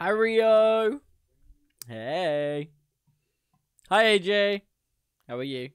Hi Rio. Hey. Hi AJ. How are you?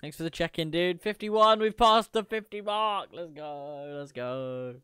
Thanks for the check-in, dude. 51. We've passed the 50 mark. Let's go. Let's go.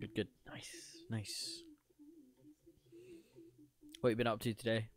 Good, good. Nice. Nice. What you been up to today?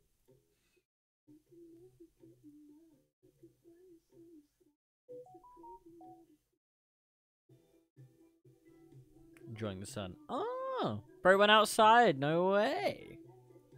Enjoying the sun. Oh, bro went outside. No way.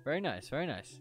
Very nice. Very nice.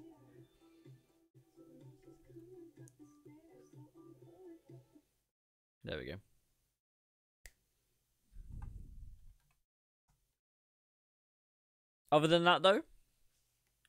There we go. Other than that, though,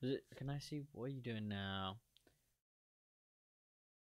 it? Can I see what are you doing now?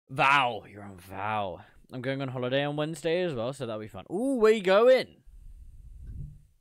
Vow, you're on Vow. I'm going on holiday on Wednesday as well, so that'll be fun. Ooh, where you going?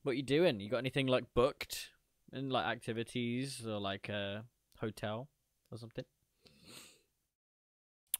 What you doing? You got anything like booked in like activities or like a hotel or something?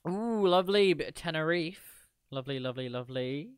Ooh, lovely bit of Tenerife. Lovely, lovely, lovely.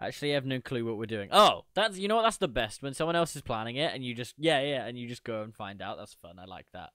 Actually, I have no clue what we're doing. Oh, that's you know what? That's the best when someone else is planning it and you just yeah yeah and you just go and find out. That's fun. I like that.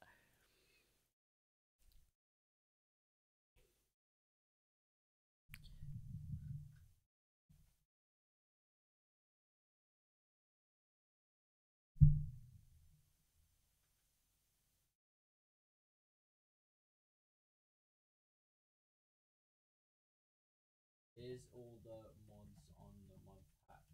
Is all the mods on the mod pack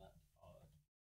that are and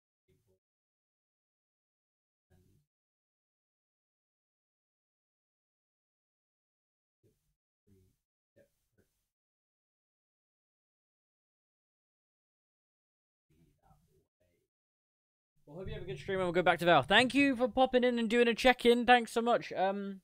Well, hope you have a good stream and we'll go back to Val. Thank you for popping in and doing a check-in. Thanks so much. Um,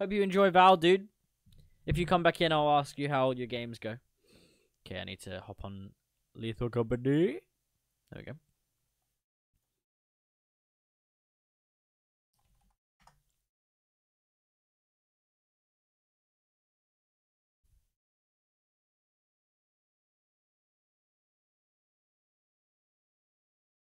hope you enjoy Val, dude. If you come back in, I'll ask you how your games go. Okay, I need to hop on Lethal Company. There we go.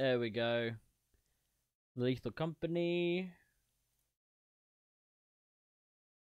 There we go. Lethal Company.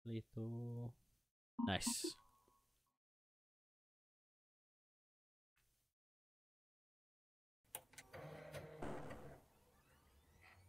Lethal. Nice.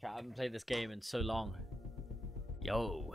I haven't played this game in so long. Yo.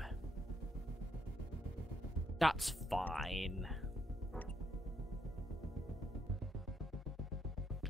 That's fine.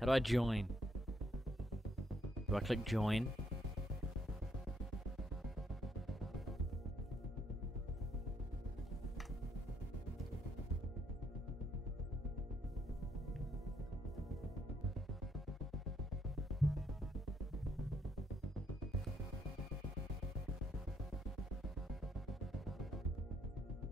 How do I join? Do I click join?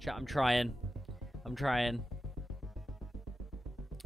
Chat, I'm trying. I'm trying.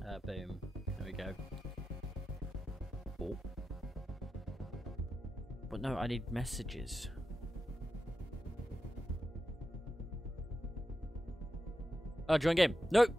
Uh, boom. There we go. Oh. But no, I need messages. Oh, join game. Nope.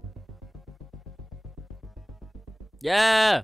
Yeah.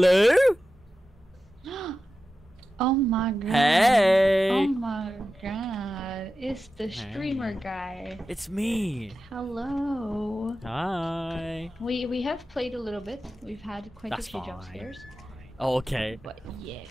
Hello? Oh my god. Hey. Oh my god. It's the streamer guy. It's me. Hello. Hi. We we have played a little bit. We've had quite That's a few jump fine. scares. Oh, okay. But yeah.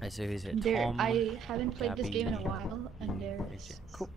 I see who's it? There Tom. I haven't played this game in a while and there's. Cool.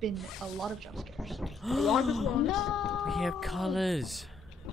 been a lot of jump scares. no. no. We have colors.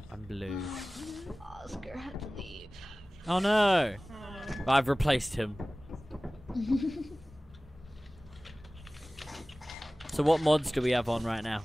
I'm blue. Oscar had to leave. Oh no. Um, I've replaced him. So what mods do we have on right now?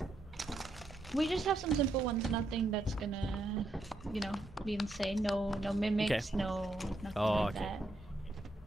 We just have some simple ones, nothing that's gonna, you know, be insane. No, no mimics, no nothing Oh, like okay. that.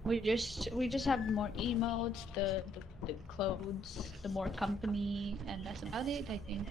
We just we just have more emotes, the, the the clothes, the more company, and that's about it. I think.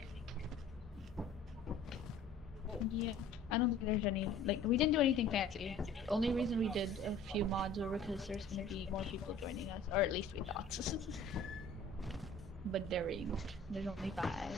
Yeah, I don't think there's any like we didn't do anything fancy. The only reason we did a few mods were because there's gonna be more people joining us, or at least we thought. but there ain't. There's only five.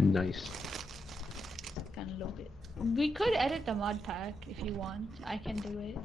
Nice. Kind of low bit. We could edit the mod pack if you want. I can do it.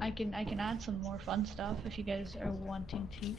I can I can add some more fun stuff if you guys are wanting to.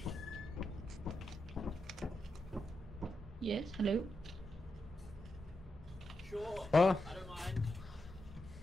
Yes, hello. Sure. Oh, I don't mind.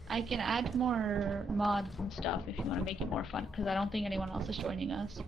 I can add more mods and stuff if you want to make it more fun because I don't think anyone else is joining us.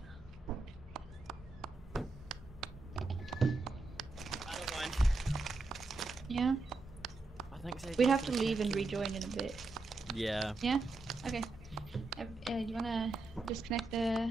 I don't mind. Yeah, I think so. we'd have to leave and rejoin in a bit. Yeah. Yeah. Okay. Ev- Uh, you wanna disconnect the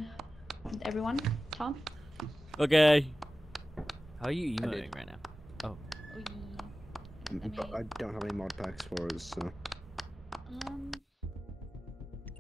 everyone, Tom? Okay. How are you I did. emoting right now? Oh, Mm, Let but me- I don't have any mod packs for us, so. Um,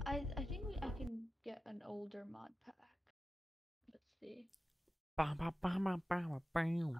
I I think we, I can get an older mod pack. Let's see. Bam, bam, bam, bam, bam, bam,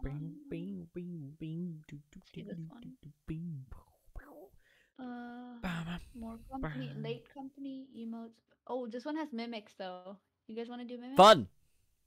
Um, Uh, bam, bam. more company, bam. late company emotes. Oh, this one has mimics though. You guys want to do mimics? Fun.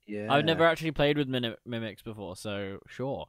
Yeah. I've never actually played with mini- mimics before, so sure.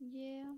Yeah.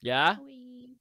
Yeah. We.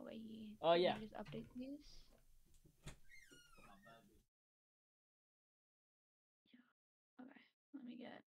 Wait. Oh, yeah. Just update this. Yeah. Okay. Let me get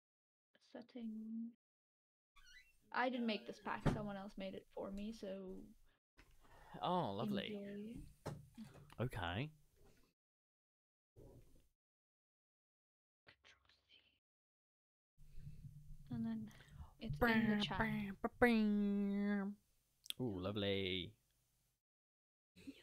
setting. I didn't make this pack. Someone else made it for me. So. Oh, lovely. enjoy. Okay. And then it's in the chat. Ooh, lovely.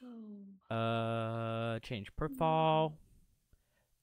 Yo. Uh, change profile.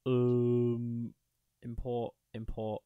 Um, import, import,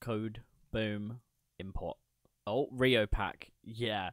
code, boom, import. Oh, Rio pack. Yeah.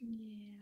Yeah.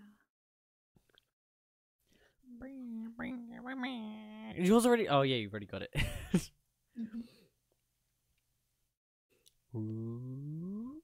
Yours already? Oh yeah, you've already got it. Mhm. Ooh.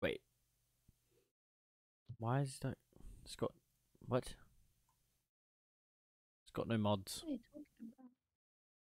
Wait. Why is that? It's got what? It's got no mods. What are you talking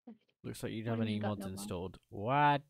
about? Looks like you don't have any mods no installed. What?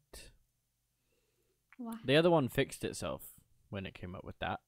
Why? The other one fixed itself when it came up with that.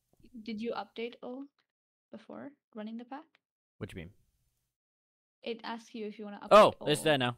Did you update all before running the pack? What do you mean? It asks you if you want to update. Oh, it's there now.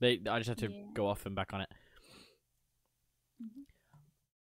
They, I just had to Yeah. go off and back on it. Mhm.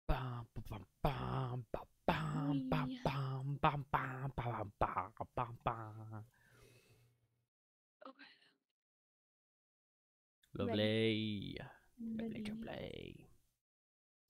Bam, ba, bam, bam, bam, Wee. bam, bam, bam, bam, bam, bam, bam. Okay. Lovely. Lovely to play.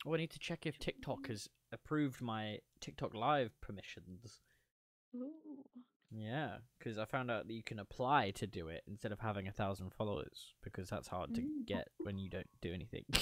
Oh, I need to check if TikTok has approved my TikTok live permissions. Ooh. Yeah, because I found out that you can apply to do it instead of having a thousand followers because that's hard to Mm. get when you don't do anything.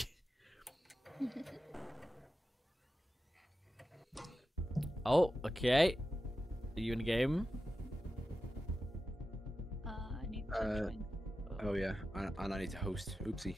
oh, okay. Are you in the game? Uh, I need to Uh, join. Oh yeah, and, and I need to host. Oopsie.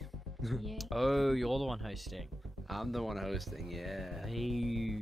Yeah. Oh, you're the one hosting. I'm the one hosting. Yeah. Hey.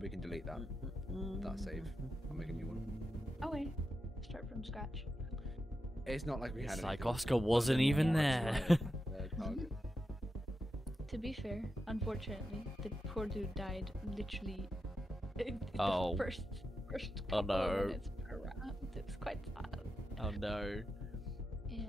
We can delete that. That save. I'll make a new one. Oh wait. Start from scratch. It's not like we had. It's like anything Oscar wasn't even what's there. right, target. To be fair, unfortunately, the poor dude died literally. in the Oh. First, first Oh, couple no. minutes per round. It's quite sad. oh no. Yeah.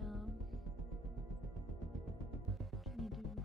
What can you do?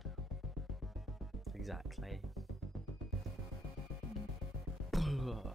Exactly.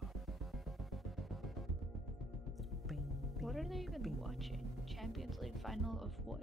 What are they even watching? Champions League final of what?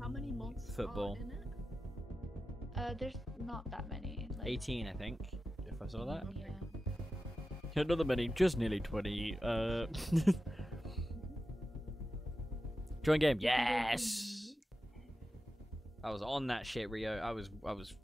How many months Football. are in it? Uh, there's not that many. Like, 18, I think. If I saw that. Yeah. Another many, just nearly 20. Uh. Join game. You Yes. I was on that shit, Rio. I was, I was,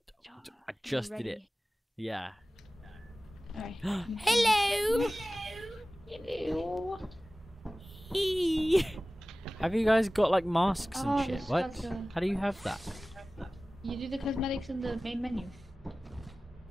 I just did it. Yeah. Alright. Hello. Hello. have you guys got like masks and Oh, shit? What? has to- How do you have that? You do the cosmetics in the main menu.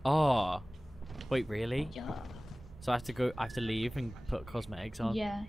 Oh. Wait, really? Yeah. So I have to go. I have to leave and put cosmetics on. Yeah.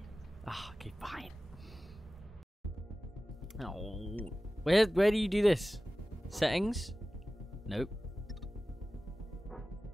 Ah, okay, fine. Oh, where where do you do this? Settings? Nope.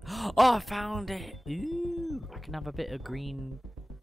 Oh, I found it. Ooh, I can have a bit of green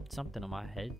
something on my head.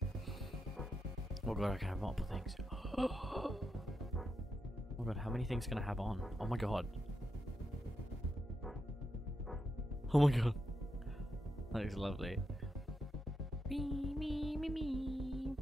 Oh god, I can have multiple things. Oh god, how many things can I have on? Oh my god. Oh my god. That looks lovely. Me, me, me, me.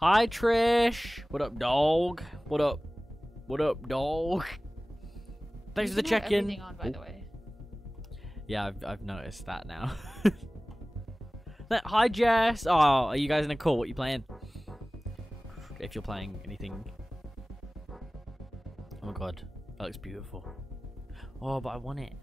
Hi, Trish. What up, dog? What up? What up, dog? Thanks You for the check-in. on, by the way. Yeah, I've, I've noticed that now. Hi, Jess. Oh, are you guys in a call? What you playing? If you're playing anything. Oh my god, that looks beautiful. Oh, but I want it.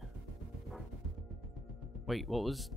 Wait, what was?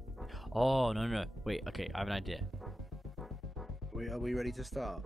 Oh no no. Wait, okay, I have an idea. We, are we ready to start?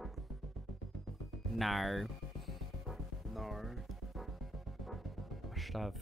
No. No. I should have.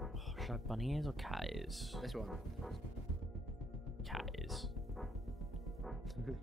oh, should I have bunny ears or cat ears? This one. Cat ears.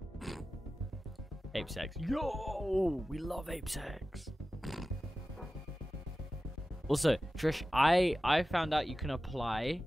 Ape sex. Yo, we love ape sex. Also, Trish, I I found out you can apply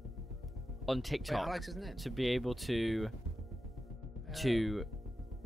on Wait, TikTok Alex isn't it? to be able to Uh, to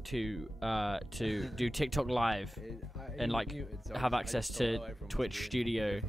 to uh to do TikTok live it- I- and, like, have access to Twitch Studio.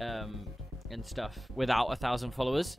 um and stuff without a thousand followers,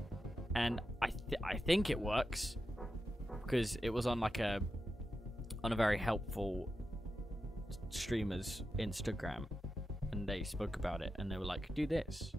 and I th- I think it works because it was on like a on a very helpful streamer's Instagram, and they spoke about it, and they were like, "Do this,"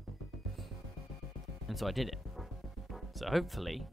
and so I did it. So hopefully,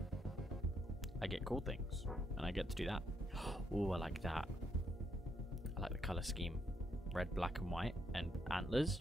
I get cool things, and I get to do that. Oh, I like that. I like the color scheme, red, black, and white, and antlers.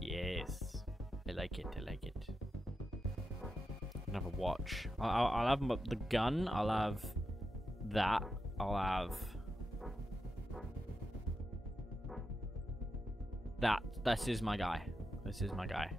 Yes, I like it. I like it. Another watch. I'll, I'll, I'll have the gun. I'll have that. I'll have that. This is my guy. This is my guy.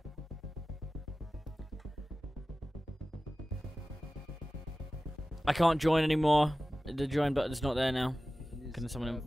I can't join anymore. The join button's not there now. Can you Can s- someone um,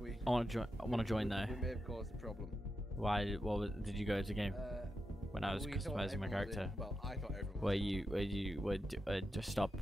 we- I want to join. I want to join though. We may have caused a problem. Why? did- What was, did you go to the game Uh, when I was customizing my character? in- Well, I thought everyone Where you, where you, would uh, just stop.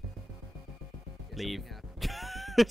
Yeah, leave. I'm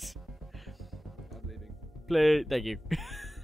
leaving. Play. Thank you.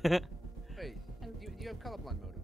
Wait, you, you have colorblind mode.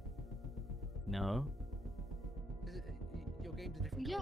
no. Is it, your game's a different Yeah.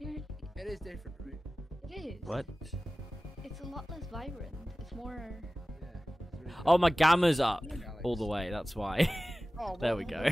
You're, It is different, right? it is. What? It's a lot less vibrant. It's more. Yeah. it's really Oh, my gamma's up different. all the way. That's why. Oh, There well, we go.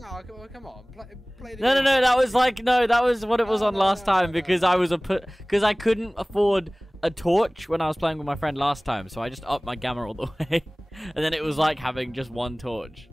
No, come on. Play, play the no, no, game. no. That was like no. That was what it was No, on no, last no, no, time no, because no. I was a put because I couldn't afford a torch when I was playing with my friend last time, so I just upped my gamma all the way, and then it was like having just one torch.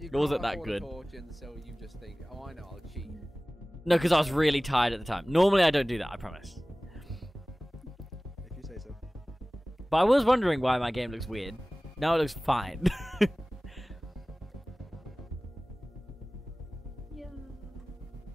You it wasn't that good. so think, oh, I know, I'll cheat. No, because I was really tired at the time. Normally I don't do that. I promise. If you say so. But I was wondering why my game looks weird. Now it looks fine. Yeah.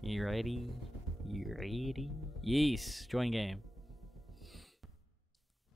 you ready? You ready? Yes. Join game.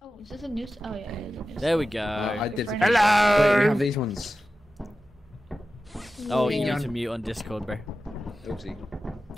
Oh, is this a new? Oh yeah, it is a new. There we go. Uh, I did. friend- forget- Hello! Wait, we have these ones. Oh, you need to mute on Discord, bro. Oopsie.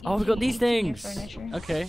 Oh, we got these things. Okay.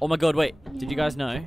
Oh my god, wait. Did you guys know?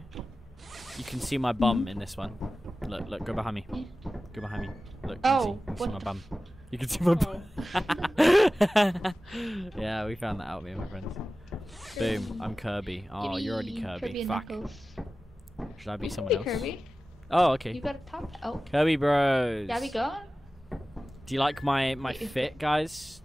You can see my bum in this one. Look, look, go behind me. Go behind me. Look, you Oh, can see, you can see what my bum. You can see my bum. Oh. yeah, we found that out, me and my friends. Boom, I'm Kirby. Oh, you're already Kirby, Kirby. and Fuck. Knuckles. Should I be someone be else? Kirby. Oh, okay. You got a top. Oh, Kirby Bros. Gabby, go. Do you like my my Wait, fit, guys?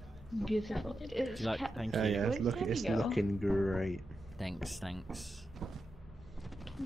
Beautiful. It is. Do you like? Thank Oh you. yeah, Where's it's, look, it's go? looking great. Thanks, thanks.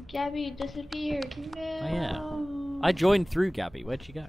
Gabby disappeared. No. Oh, yeah. I joined through Gabby. Where'd she go?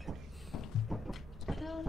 Oh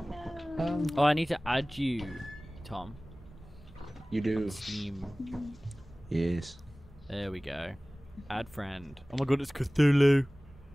no. Um, Oh, I need to add you, Tom. you do. Steam. Yes. There we go. Add friend. Oh my god, it's Cthulhu.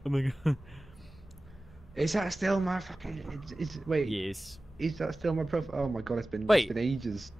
Oh my god. Is that still my fucking? Is, is wait? yes. Is that still my profile? Oh my god, it's been Wait. it's been ages.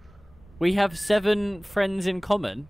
We have seven friends in common.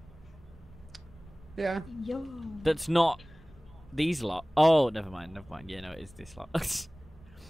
Yeah. Yo. That's not these lot. Oh, never mind. Never mind. Yeah, no, it is this lot.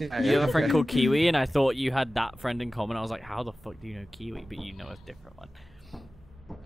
you have a friend called Kiwi, and I thought you had that friend in common. I was like, how the fuck do you know Kiwi? But you know a different one.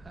Uh,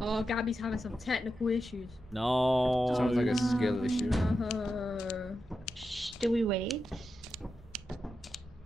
Oh, Gabby's having some technical issues. No. sounds like a skill issue. Uh, Shh, do we wait?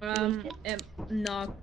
um, um, no.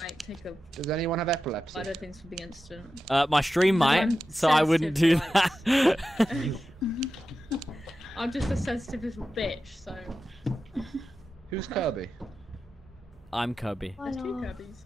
Might take a Does anyone have epilepsy? lot of things for the instant. Uh, my stream Because might, so I wouldn't do that. I'm just a sensitive little bitch, so Who's Kirby? I'm Kirby. there's two Kirby's.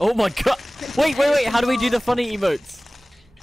Oh my god! Wait, wait, wait! How do we do the funny emotes?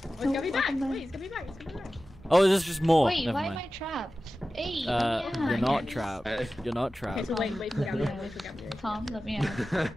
Oh, it's Gabby back! welcome back. Wait, it's Gabby back! It's Gabby back! Oh, is just more? Wait, Never why am. I trapped? Hey, Uh, let me you're not trapped. You're not Okay, trapped. so wait, wait for Gabby. Wait for Gabby. Tom, let me out.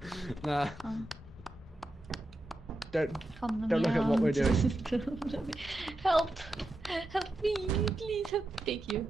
nah. Tom, Don't. Tom, let Don't me look at what we're doing. Don't let me- Help! Help me! Please help. Thank you.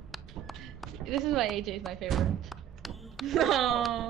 This is why AJ is my favorite. No.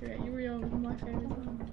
Whoa. I'm getting to it. Yu-Gi-Oh was my favorite one.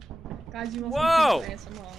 Guys, you want Whoa. something ASMR?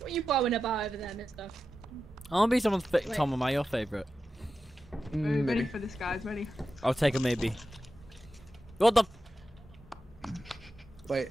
What are you blowing about over there, mister? I want to be someone's fa- Wait. Tom. Am I your favorite? Mm, ready maybe. for this, guys? Ready? I'll take a maybe. What the? Wait.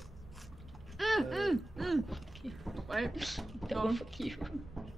Mm, mm, mm. Wait. Don't fuck you.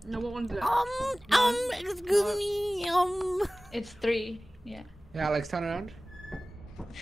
No, what one did it? Um, um, excuse me, um. It's three. Yeah. Yeah, Alex, turn around.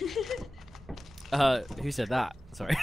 Uh, who said that? Sorry.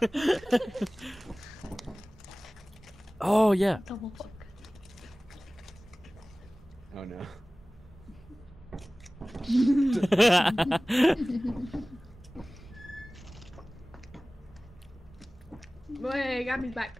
oh yeah. Oh no. Wait, Gabby's back.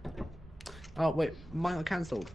Oh wait, mine got cancelled.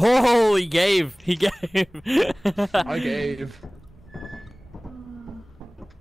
Oh, he gave. He gave. I gave.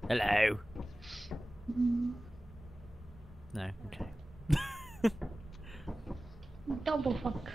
Hello. No. Okay. Double fuck.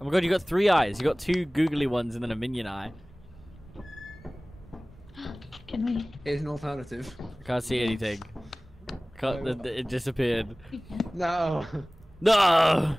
Oh my god, you got three eyes. You got two googly ones and then a minion eye. Can we? Here's an alternative. I can't see anything. Can't, th- th- it disappeared. No. No!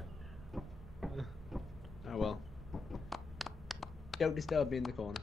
Oh well. Don't disturb me in the corner.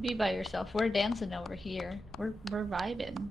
Be by yourself. We're dancing over here. We're we're vibing.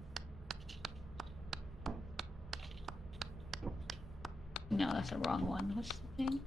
No, that's the wrong one. What's the thing?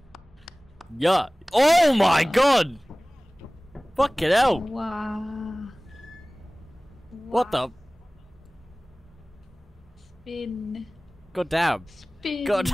Yeah. Oh my god! Fucking hell! Wow. What the? Spin. God damn. Spin. God.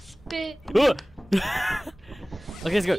Spin. okay, let's go.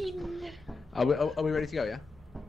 Are we, are, are we ready to go? Yeah.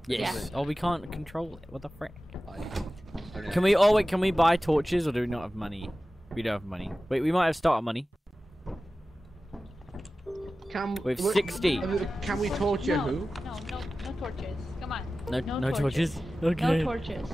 Yes. Oh, we can't control it. What the frick? I, oh, no. Can we? Oh wait, can we buy torches or do we not have money? We don't have money. Wait, we might have starter money. Can We have 60. uh, Can we torture no, who? No, no, no torches. Come on. No, No no, torches. torches. Okay. No torches.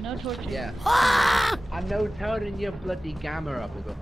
No torches. Yeah. Ah! I'm no turning your bloody gamma up as well.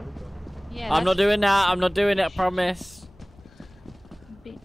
Yeah. I'm not doing that. I'm not doing it. I promise.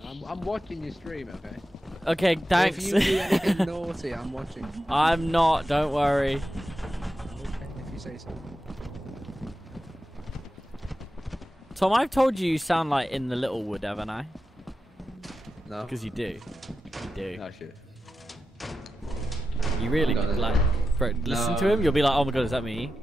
I'm, I'm watching your stream, okay? Okay, thanks. If you do anything naughty, I'm watching. I'm not. Don't worry. Okay, if you say so. Tom, I've told you you sound like in the Littlewood, haven't I? No. Because you do. You do. No shit. You really God, do. Like, bro, listen to him. You'll be like, oh my god, is that me?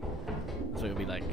That's what you'll be like.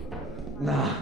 Nah.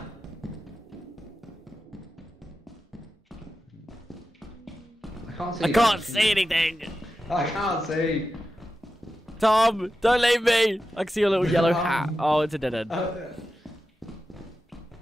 I can't see. I can't see anything. I can't see. Tom, don't leave me. I can see your little yellow hat. Oh, it's a dead end. Uh,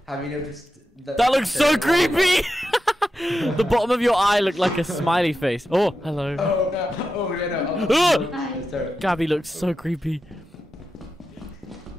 have you noticed that? That looks so creepy. the bottom of your eye looked like a smiley face. Oh, hello. Oh no! Oh yeah, no! Oh, terrible. Gabby looks so creepy.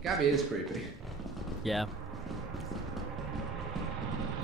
Gabby is creepy. Yeah.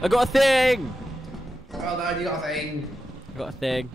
I got a thing! Well done, you got a thing. I got a thing.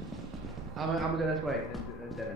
I'm, I'm gonna go this way. and- and Dylan.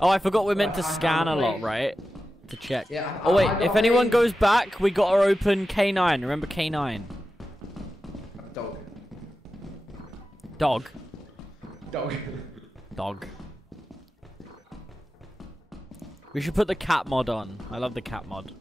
Oh, I forgot we're meant to scan a lot, wait. right? To check. Yeah. Oh wait, if anyone goes back, we gotta open K9. Remember K9? Dog. Dog. Dog. Dog. We should put the cat mod on. I love the cat mod.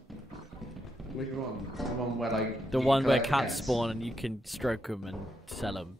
Which one? The one where like. The one where collect cats spawn and you can stroke them and sell them.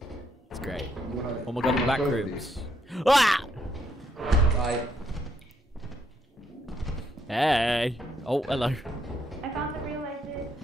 It's great. Well, Oh my god, the I'll back rooms. Ah! you. Right. Hey. Oh, hello. I found the real exit.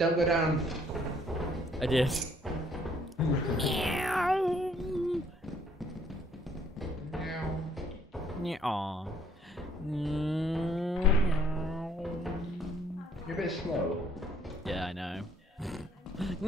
Don't go down. I did. Aw. You're a bit slow. Yeah, I know.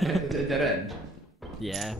Dead dead end. yeah.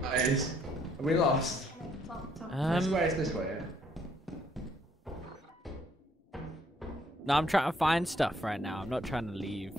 Nice. Are we lost? this Um, way, it's this way. No, I'm trying to find stuff right now. I'm not trying to leave.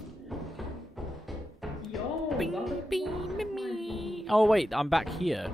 Yo, welcome. Oh wait, I'm back here.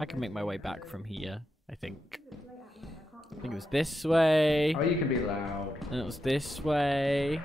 I can make my way back from here. I think. I think it was this way. Oh, you can be loud. And it was this way.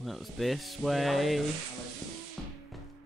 And it was this way.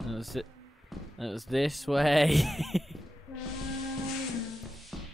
And it was it. And it was this way.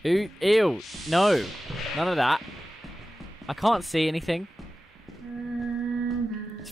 Ooh, ew, no, none of that. I can't see anything.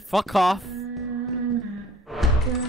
Fuck off.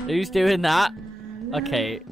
Who's doing that? Okay.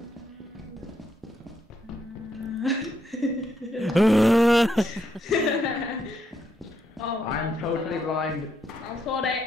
oh, I'm totally blind. I've got it.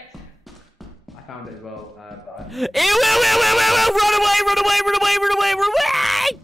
I found it as well. Uh, but Ew, ew, ew, ew, ew, ew, run away, run away, run away, run away, run away!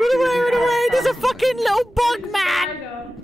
Run away, run away! There's a fucking little bug, man!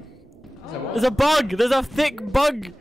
There's a bug! There's a thick bug! You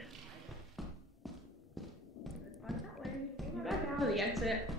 guys are the exit.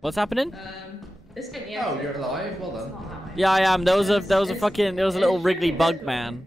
What's happening? Um, this the Oh, you're alive. Well done. Not that way. Yeah, I am. There was a, there was a fucking, there was a little wriggly bug, man.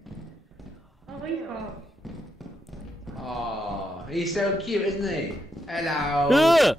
Oh, yeah. Oh, he's so cute, isn't he? Hello. Ugh!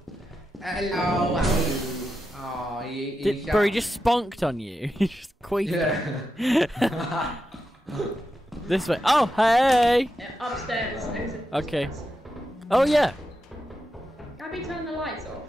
Hello. How are you? Oh, he, he Did, bro, he just spunked on you. he just quaked. Yeah. This way. Oh, hey! Yeah, upstairs. Exit. Okay. Oh, yeah. Abby, turn the lights off.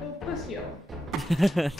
Little pussy off.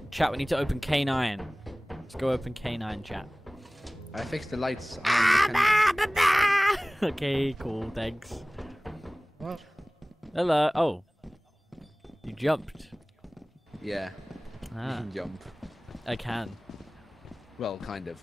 chat, we need to open K9. Let's go open K9, chat. I fixed the lights. on the can- okay, cool, thanks. What? Hello. Oh. You jumped. Yeah. Ah, You can jump. I can. Well, kind of.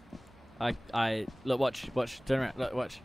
I, I, look, watch, watch, turn around, look, watch.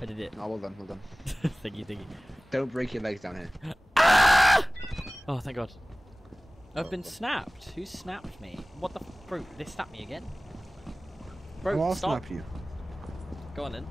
I did it. Oh, well done, well done. thingy, thingy. Don't break your legs down here. Ah! Oh, thank God. I've Oh, been God. snapped. Who snapped me? What the f- bro? They snapped me again. Bro, Well, I'll stop. snap you. Go on then.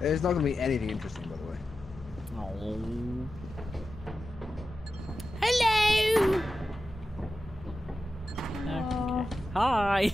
There's not going to be anything interesting, by the way. Oh. Hello. Hello. Okay. Hi.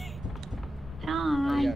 Hi.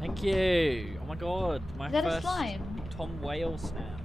Thank you. Oh my God, my Is that first a slime? Tom Whale snap.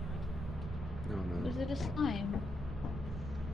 No, no. Was it a slime?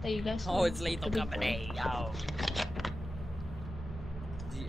There you go. Oh, it's Lethal Company. Oh.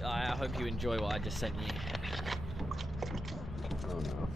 I I hope you enjoy what I just sent you. Oh, no.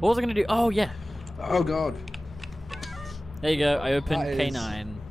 what was I gonna do? Oh yeah. Oh, God. There you go. I opened That is- K9. It's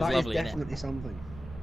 That is lovely, innit? definitely something.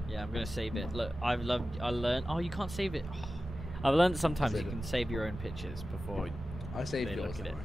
Yeah, I'm gonna save it. Look, I've loved. I learned. Oh, you can't save it. I've learned that sometimes you it. can save your own pictures before. I saved yours. look at it.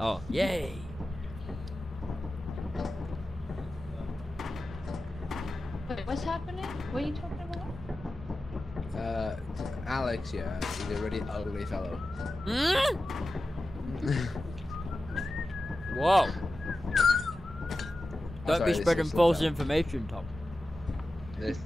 Oh, yay! Wait, what's happening? What are you talking about? Uh, Alex, yeah, he's a really ugly fellow. Mm? Whoa! Don't sorry, be spreading false dumb. information, Tom. This.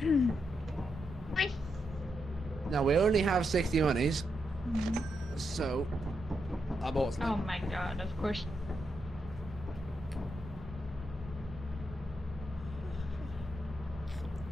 No, we only have 60 monies. So, I bought Oh my god, of course.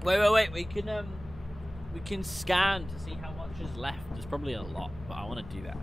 Wait, wait, wait. We can um, we can scan to see how much is left. There's probably a lot, but I want to do that.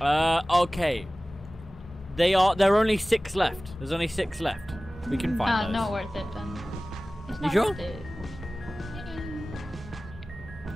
Uh, okay. They are. There are only six left. There's only six left. We can find Ah, those. not worth it then. It's not sure? worth it.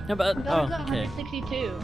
No, but We've oh, already got okay. 162.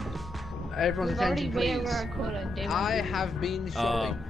Everyone's We've already attention, way over please. our quota. I have been Oh, shopping,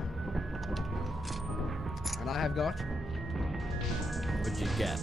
and I have got. what did you get?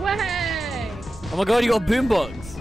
Way! Oh my god, you got boombox.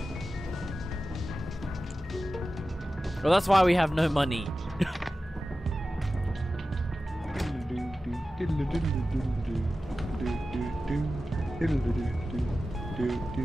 Well, that's why we have no money.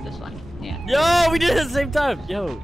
this one. Yeah. Yo, we did it at the same time. Yo.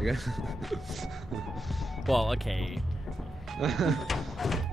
Well, okay.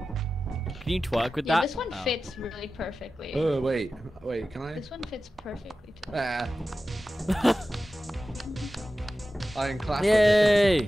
Can you twerk with Yeah, that? this one Oh. fits really perfectly. oh wait, wait. Can I? This one fits perfectly too. Ah. I can clap. Yay!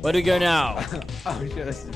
Where do we go now? oh shit! This is...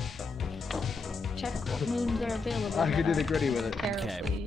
Check what moons are available. I could do the gritty with it. carefully- by the-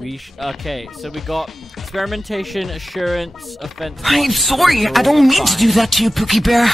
We sh- okay, so we got experimentation, assurance, offense. I'm sorry, I don't mean to do that to you, Pookie Bear,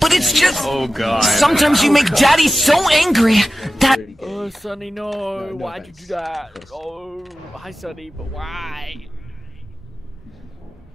but it's just. Oh god. Sometimes you make Daddy so angry that. Oh, Sonny, no! No, no Why'd you do that? Oh, hi, Sonny, but why?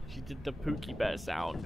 She did the Pookie Bear sound.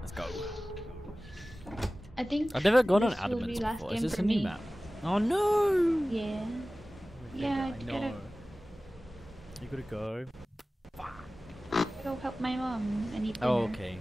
Let's go. I think. I've never gone on this will be Adamance before. Is this a new me. map? Oh no! Yeah. Yeah, I gotta You gotta go. go help my mom. I need Oh, dinner. okay.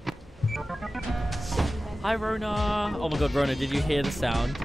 Hi, Rona. Oh my god, Rona, did you hear the sound?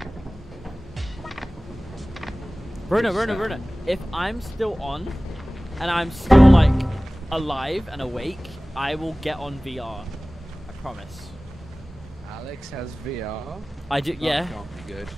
Rona, Rona, Rona. If I'm still on, and I'm still like alive and awake, I will get on VR. I promise. Alex has VR. I do. That Yeah. Can't good.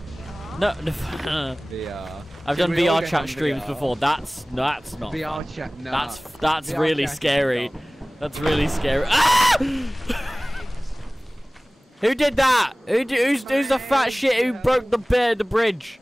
No. no VR. I've Can done all VR chat streams VR? before. That's that's not. VR fun. chat. No. That's that's VR really scary. That's really scary. Ah! who did that? Who d- who's who's the fat shit who broke the bear the bridge?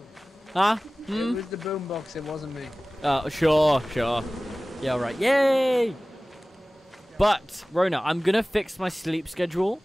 Huh? It Hmm? was the boombox. It wasn't me. Uh, sure, sure. Yeah, right. Yay! But Rona, I'm gonna fix my sleep schedule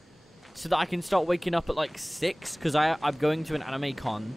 so that I can start waking up at like six because I I'm going to an anime con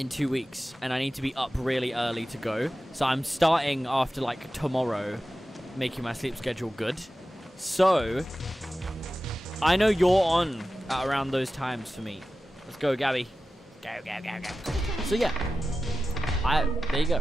in two weeks and I need to be up really early to go. So I'm starting after like tomorrow, making my sleep schedule good. So I know you're on around those times for me. Let's go, Gabby. Go, go, go, go. So yeah, I there you go.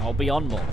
I'll be on more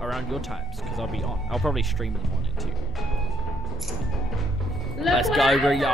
around your times because I'll be on. I'll probably stream in the morning too. Look Let's go. Rio.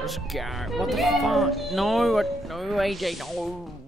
Let's go. What the fuck? No, no, AJ, no.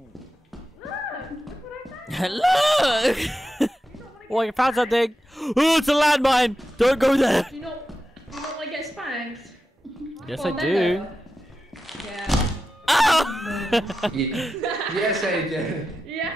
Hello. oh, I found something. Oh, it's a landmine. Don't go there. You know, you don't like get spanked. Yes, Well, I do. Yeah. Ah! Ye- yes, AJ. Yeah.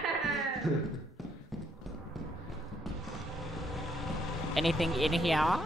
Anything in here?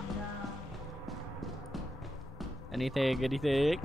Anything, anything?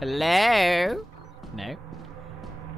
Hello? No?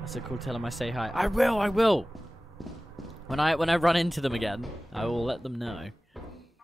That's a cool tell them I say hi. I will, I will! When I when I run into them again, I will let them know.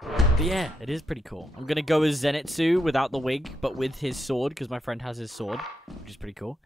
But yeah, it is pretty cool. I'm gonna go as Zenitsu without the wig, but with his sword, because my friend has his sword, which is pretty cool.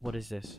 What is this?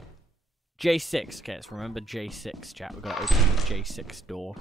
J6. Okay, let's remember J6, chat. We've got to open the J6 door.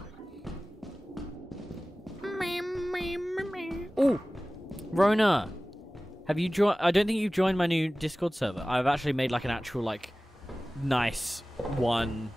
Oh, Rona, have you joined? I don't think you've joined my new Discord server. I've actually made like an actual like nice one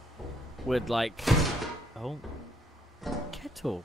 with like oh kettle.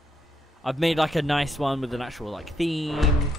I've made like a nice one with an actual like theme,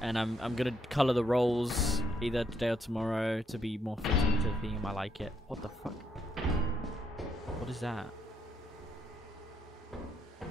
and I'm I'm gonna color the roles either today or tomorrow to be more fitting to the theme. I like it. What the fuck? What is that?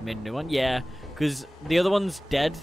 Made a new one? Yeah, because the other one's dead,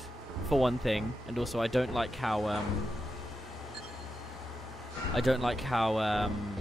for one thing, and also I don't like how um. I don't like how um.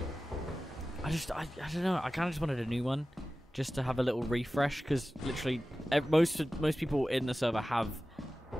I just, I, I don't know. I kind of just wanted a new one, just to have a little refresh, because literally most most people in the server have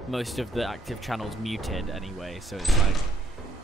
most of the active channels muted anyway, so it's like,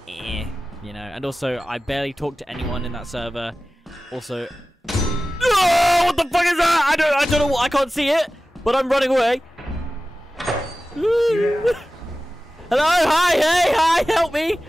eh, you know. And also, I barely talk to anyone in that server. Also, oh, what the fuck is that? I don't, I don't know. What, I can't see it, but I'm running away. Hello, hi, hey, hi, help me.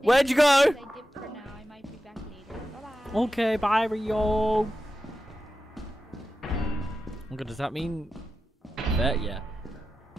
Where'd you go? Okay, bye, Rio. Oh god, does that mean that? Yeah.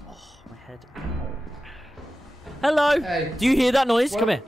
Oh, my head. Hello. Hey. Do you hear that noise? Come What? here.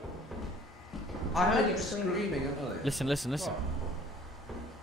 I heard you screaming earlier. Listen, listen, listen.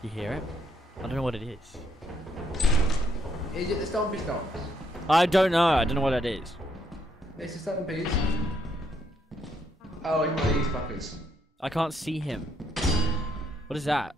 You hear it? I don't know what it is. Is it the Stompy Stomps? I don't know. I don't know what that is. It's the Stompies. Oh, it's one of these fuckers. I can't see him. What is that?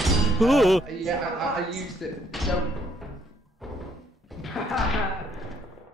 Uh, yeah, I, I, I used it. So.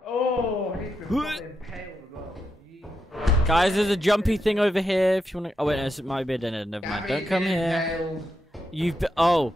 oh, he's been fucking as well. Guys, there's a jumpy thing over here. If you want to. Oh wait, no, it might be a dinner. Never mind. Don't come here. You've been. Oh,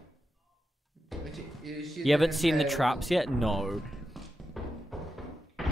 you haven't seen the traps yet? No.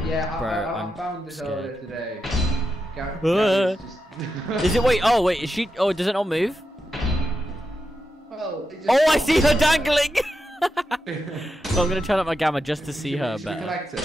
Yeah, I, Bro, I, I, I'm found this scared. earlier today. Ga- Uh. Just- Is it? Wait. Oh wait. Is she? Oh, does it not move? Oh, just- Oh, I see her dangling. well, I'm gonna turn up my gamma just to see Should her should better.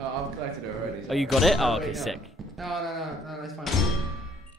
Oh, I've collected her already. so- Oh, you got it? Oh, Wait, okay, no. sick. No, no, no, no, that's fine.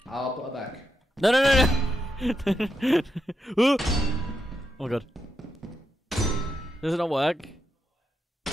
I'll put her back. No, no, no, no. oh my god. Does it not work? No,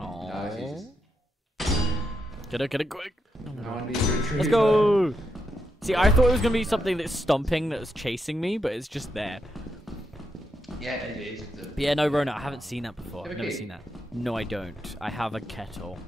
Oh. just. Get it, get it quick. No one needs to retrieve Let's go. See, I thought it was gonna be something that's stomping that's chasing me, but it's just there. Yeah, it is. But yeah, no, Rona, I haven't seen that before. I've never seen that. No, I don't. I have a kettle.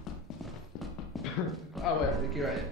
Oh wait, the key right here.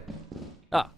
Ah.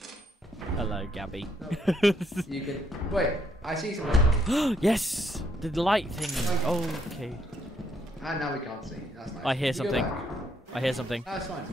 Hello, Gabby. You can. Wait, I see something. yes! The light thing. Oh, okay. And now we can't see. That's nice. I hear You something. I hear something. That's fine.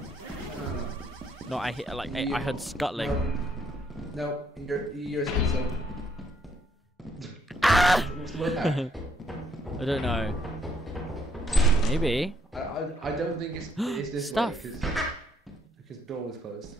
No, no, no. No, I hear like I, I heard scuttling. No, you're you're so. Ah! What's the word now? I don't know. Maybe. I, I, I don't think it's it's this Stuff. because because the door was closed.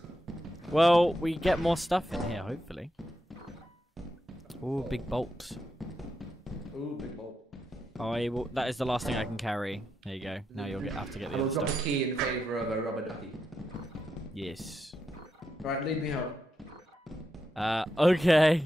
Well, we get more stuff in here, hopefully. Oh, big bolts. Ooh, big bolt. I will, that is the last thing I can carry. There you go. Now you'll get, have to get I the will other drop a key in favour of a rubber ducky. Yes. Right, lead me home. Uh, okay.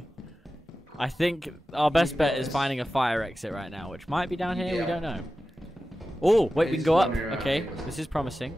I think our best bet is finding a fire exit right now, which might be down here. We don't know. Oh, wait, we can go up. Okay, this is promising.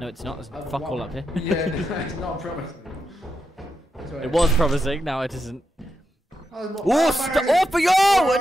No, it's not. There's Uh, fuck all up here. yeah, it's not promising. It was promising. Now it isn't. Oh, there's more- Oh, st- oh, for yo!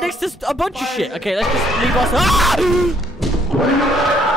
Next to a bunch of shit. Okay, let's just leave us. Ah!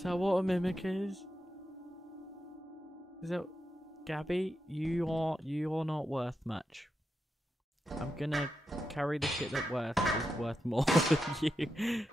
Is that what a mimic is? Is that Gabby? You are you are not worth much. I'm gonna carry the shit that worth is worth more than you.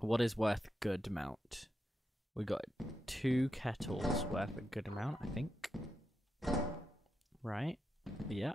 What is worth good amount? We got two kettles worth a good amount, I think. Right? Yeah.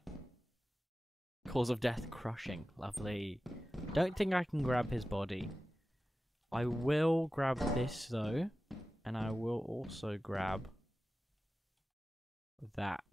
Cause of death crushing. Lovely. Don't think I can grab his body. I will grab this though. And I will also grab that.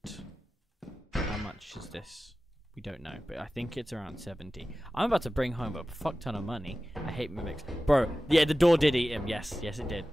How much is this? We don't know, but I think it's around 70. I'm about to bring home a fuck ton of money. I hate mimics. Bro, yeah, the door did eat him. Yes, yes, it did.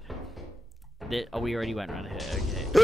Did, oh, we already went around here. Okay.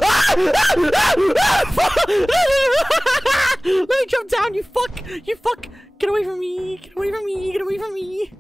Let me jump down, you fuck! You fuck! Get away from me! Get away from me! Get away from me!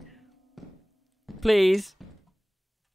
Please.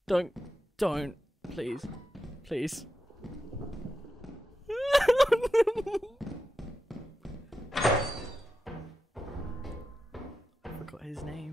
Don't. Don't. Please. Please. I forgot his name.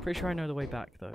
Pretty sure I know the way back though.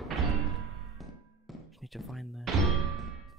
Just need to find the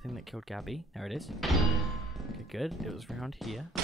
thing that killed Gabby. There it is. Okay, good. It was around here.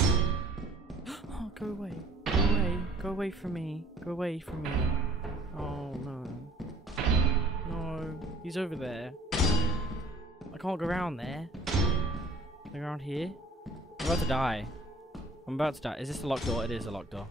Oh, go away. Go away. Go away from me. Go away from me. Oh no. He's over there. I can't go around there. Around here. I'm about to die. I'm about to die. Is this a locked door? It is a locked door.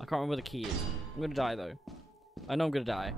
I can't remember where the key is. I'm gonna die though. I know I'm gonna die.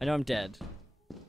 I know I'm dead.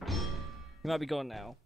You might be gone now.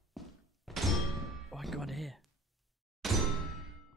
Oh, I can go under here.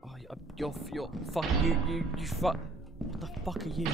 Oh, you- you're, you're, fuck, you, you, you, fuck. What the fuck are you?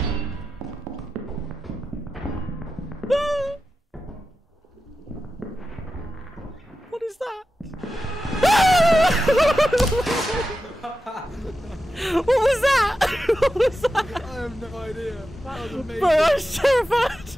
That was amazing. Bro, I was terrified.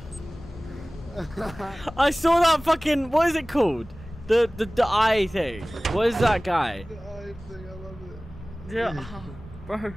I saw that fucking. What is it called? The the the eye thing. What is that guy? I think I love it. Yeah, bro.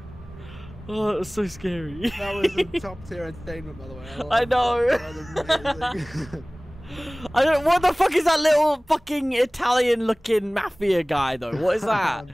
Oh, it was so scary. That was a top tier entertainment, by the way. I love know. that. That. I don't. What the fuck is that little fucking Italian-looking mafia guy though? What is that?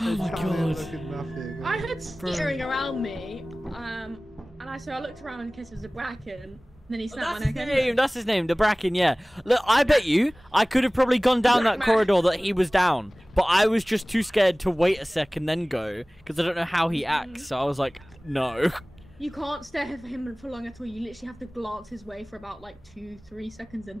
Oh my god. I heard steering around me, um, and I so I looked around in case it was a bracken, and then he snapped That's my his neck. name. That's his name. The Bracken. Yeah. Look, I bet you I could have probably gone down that Black corridor that he was down, but I was just too scared to wait a second then go because I don't know how he acts. So I was like, no. You can't stare at him for long at all. You literally have to glance his way for about like two, three seconds, and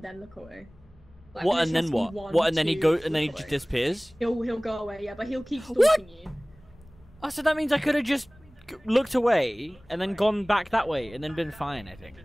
then look away. Like, what and then has to be what? one, What and then he go and then he just disappears. He'll he'll go away, yeah, but he'll keep What? stalking you. Oh, so that means I could have just looked away and then gone back that way and then been fine. I think.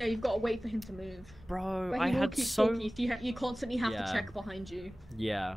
Yeah, you've got to wait for him to move. Bro, I had keep so you. so You, ha- you constantly have Yeah. to check behind you. yeah.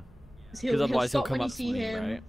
'Cause He'll, Because he'll otherwise he'll stop come when up to see him, right?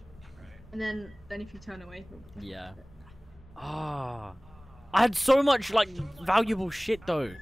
and then then if you turn away, he'll... Yeah. Ah. I had so much like valuable shit though.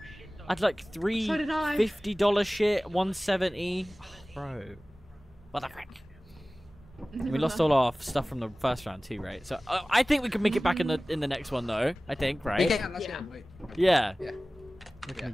I had like three so fifty dollar shit, one seventy. Bro. What the frick? We lost all our stuff from the first round too, right? So uh, I think we can make it back in the in the next one though. I think, right? can, let's Yeah. go. Yeah. Yeah.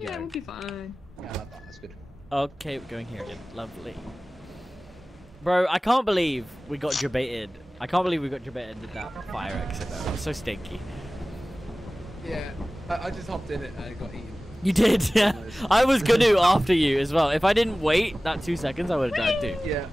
Yeah, we'll be fine. Yeah, I love that. That's good. Okay, we're going here again. Lovely. Bro, I can't believe we got debated. I can't believe we got debated with that fire exit though. That was so stinky. Yeah, I, I just hopped in it and I got eaten. You did, yeah. I was gonna after you as well. If I didn't wait that two seconds, I would have died too. Yeah.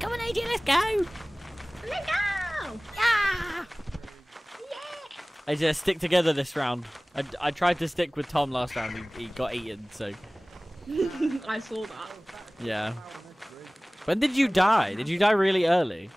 Come on, AJ, let's go. Let's go! Yeah. I just stick together this round. I, I tried to stick with Tom last round. He, he got eaten, so I saw that. yeah. When did you die? Did you die really early?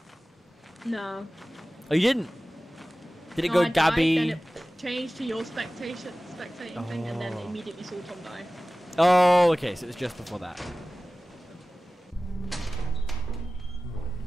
No. Oh, you didn't. Did it No, go I Gabby? then it changed to your spectation, spectating thing, and then Oh. immediately saw Tom die. Oh, okay. So it was just before that.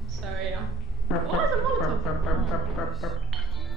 So yeah. What is a Molotov?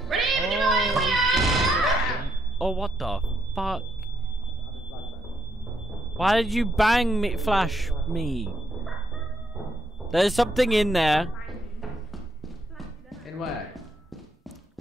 Ready to get are! Oh, what the fuck? Why did you bang me, flash me? There's something in there. In where?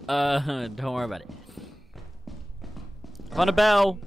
Uh, don't worry about it. Find a bell.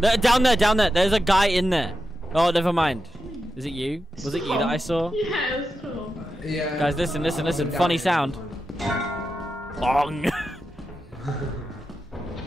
There- down there, down there. There's a guy in there. Oh, never mind. Is it you? Was it you that I saw? Yeah, it was cool. Yeah. Guys, listen, listen, listen. Funny sound. Bong.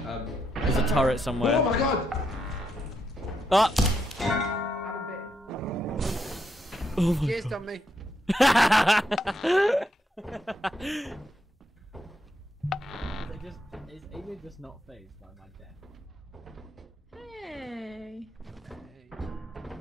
Um, There's a turret somewhere. oh my god! Ah. Oh my Cheers, Tommy. just, is AJ just not phased by my death? Hey. Hey.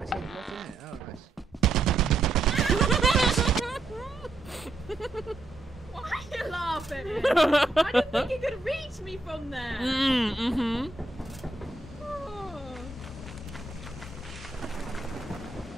I said, what's in it? Oh, nice. Why are you laughing? I didn't think you could reach me from there. Mm, mm-hmm. Oh.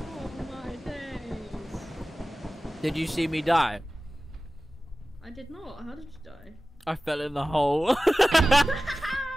Oh my days. Did you see me die? I did not. How did you die? I fell in the hole.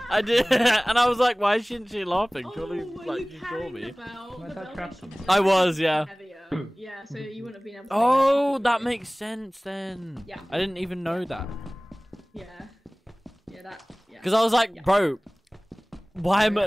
I did, and I was like, "Why isn't she laughing? Oh, Surely, oh, were like, you she saw me." bell? Well, The that bell traps makes him. it I was, yeah. Heavier. yeah, so you wouldn't have been able to. Oh, take that makes sense then. Yeah. I didn't even know that. Yeah. Yeah, that. Yeah. Because I was like, Yeah. bro, why am I.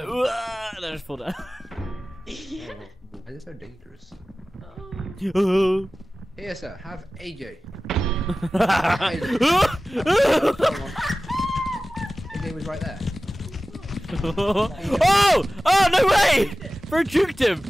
And I just fall down. yeah. Why is it so dangerous? Oh. Uh-huh. Here, sir, have AJ. was right there. oh! Oh, no way! Bro juked him!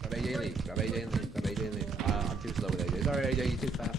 Grab AJ and leave. Grab AJ and leave. Grab AJ and leave. Uh, I'm too slow with AJ. Sorry, AJ, you're too fat.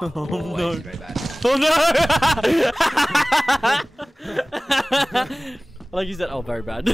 Oh, Oh, no. Very bad. Oh no! like you said, oh, very bad.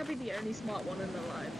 Why is Gabby the only smart one in the life?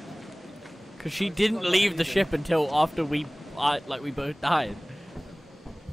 Because she didn't leave the ship until after we, uh, like, we both died.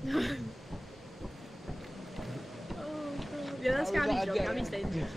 Oh, God. Yeah, that's Gabby's that job. a Gabby day? stays in the ship.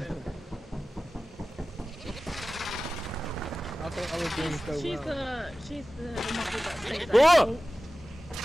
I thought I was doing so She's well. the she's the, the that stays Whoa! there.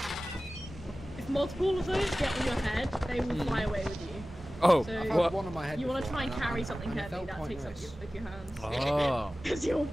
If multiple of those get on your head, they will fly away with you. Oh, So- I What? found one on my head You want to try and and I- carry something and heavy that quite takes up your, with your hands. Oh. Because you'll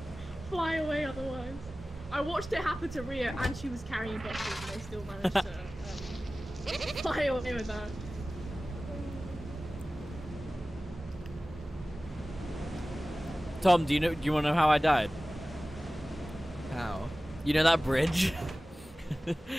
fly away otherwise. I watched it happen to Ria and she was carrying boxes and they still managed to um, fly away with that. Tom, do you know? Do you want to know how I died? How? You know that bridge?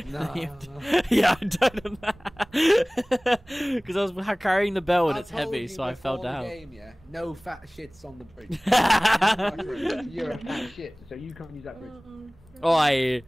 No. yeah, I died on that because I was carrying the bell and I it's heavy, so I fell down. Game, yeah? No fat shits on the bridge. oh, You're a fat shit, so you can't use that bridge. Oh I.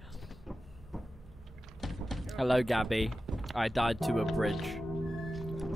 Hello, Gabby. I died to a bridge.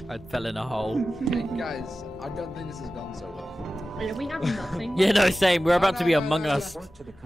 I fell in a hole. Hey guys, I don't think this has gone so well. Yeah, we have nothing. Yeah, no, same. We're about to be no, no, Among no, Us.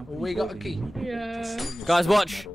We got a key. Yeah. Guys, watch.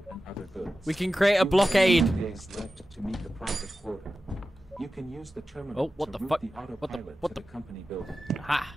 We can create a blockade. Days left to meet the profit quota. You can use the terminal Oh, what the fuck? the What the- autopilot what the- the company building. Ha!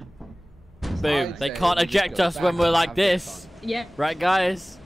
I'd Boom. They can't eject us when we're like have a good this. Yeah. Right, guys?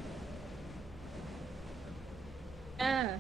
Yeah.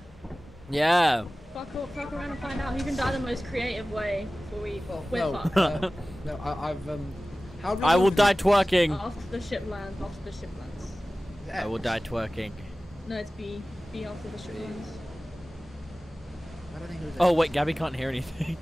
Yeah. Fuck, o- fuck around and find out who can die the most creative way before we Well, we're no, fucked. uh, no, I, I've um. How I will die twerking. After the ship lands, after the ship lands. I will die twerking. No, it's B. B after the ship B. lands. I don't think it was Oh wait, Gabby can't hear anything.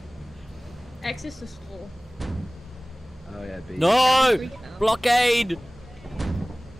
X is the store. Oh yeah, B. No! Freak out. Blockade!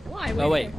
Why? Oh We're wait. here.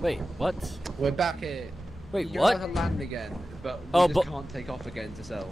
Wait, what? We're back here. Wait, You're what? allowed to land again, but we Oh, just but- can't take off again to sell.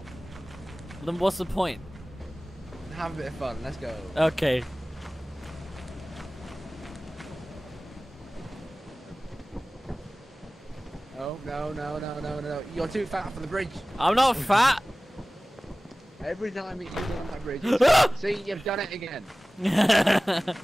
Then what's the point? Have a bit of fun. Let's go. Okay. Oh no no no no no! No You're too fat for the bridge. I'm not fat. Every time you go on that bridge, see you've done it again.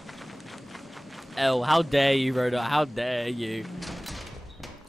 oh, how dare you, Rhoda? How dare you?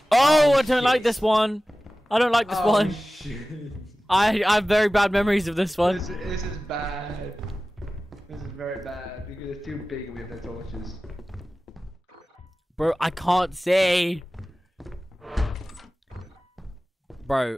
Oh, oh I don't like this one. I don't like this Oh, one. shit. I I have very bad memories of this one. This, this is bad. This is very bad because it's too big and we have no torches. Bro, I can't see. Bro.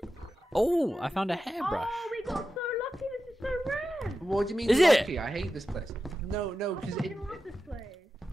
Oh, I found a hairbrush. Oh, we got so lucky. This is so rare. What do you mean Is it? lucky? I hate this place. No, no, because I it, love this place.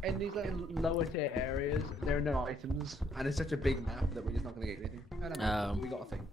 in these like lower tier areas, there are no items, and it's such a big map that we're just not gonna get anything. I don't know. Um, we got a thing.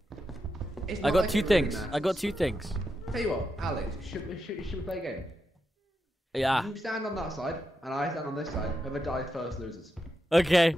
It's I got like two it really things. I got two things. Tell you what, Alex, should we, should, should we play a game? Yeah. You stand on that side, and I stand on this side. Whoever dies first loses. Okay.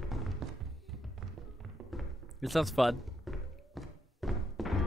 This sounds fun.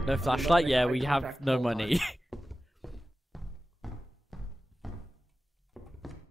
No flashlight? Yeah, we have no money.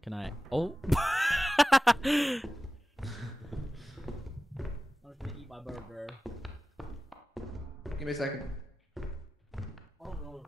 Can I? Oh. I'm just gonna eat my burger. Give me a second. Oh,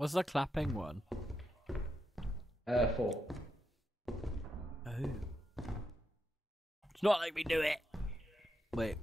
What's the clapping one? Uh, four. Oh. It's not like we do it. Wait.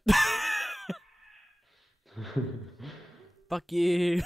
Fuck you.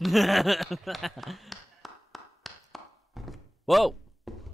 Whoa!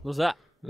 What's that?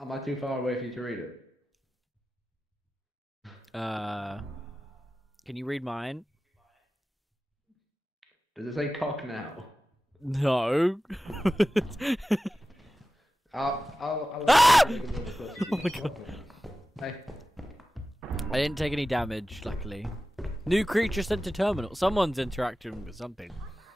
Am I too far away for you to read it? Uh, can you read mine? Does it say cock now? No. I'll, I'll, I'll Ah! make it a little closer to Oh my God. Hey, I didn't take any damage, luckily. New creature sent to terminal. Someone's interacting with something.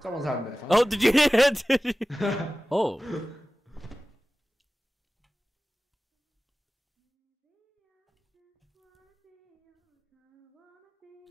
Someone's having a bit of fun. Oh, did you hear? Did you? Oh.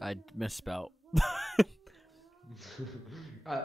I misspelled. uh,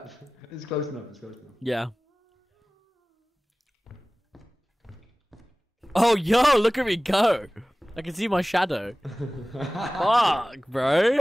it's close enough. It's close enough. Yeah. Oh, yo, look at me go. I can see my shadow. Fuck, bro.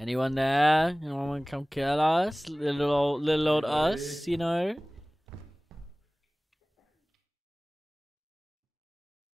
Anyone there? Anyone want to come kill us? Little old, little old us, you know?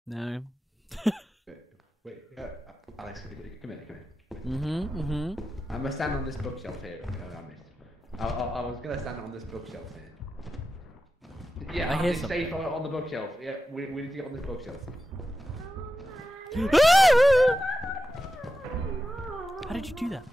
No. Wait, uh, Alex, come here, come here. Mm-hmm, mm-hmm. I'm gonna stand on this bookshelf here. Oh, I missed. I, I, I was gonna stand on this bookshelf here. Yeah, I hear something. safe on, on the bookshelf. Yeah, we, we need to get on this bookshelf. How did you do that?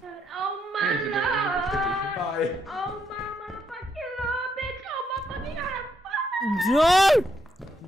Bye. Oh my motherfucking lord, bitch! Oh my fucking god!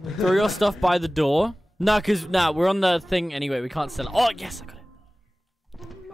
No! Throw your stuff by the door. No, cause nah, we're on the thing anyway. We can't sell it. Oh yes, I got it.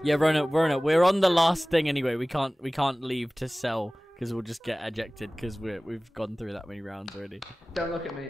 Yeah, Rona, Rona, we're on the last thing anyway. We can't, we can't leave to sell because we'll just get ejected because we're we've gone through that many rounds already. Don't look at me.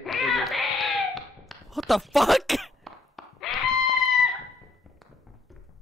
What the fuck?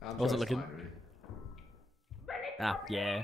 I'm Wasn't sure it's looking. Fine, really. Ah, yeah.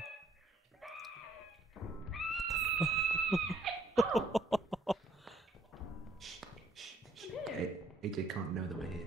AJ can't know that we're here.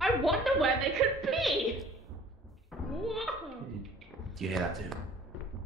I wonder where they could be. Whoa. Do you hear that too?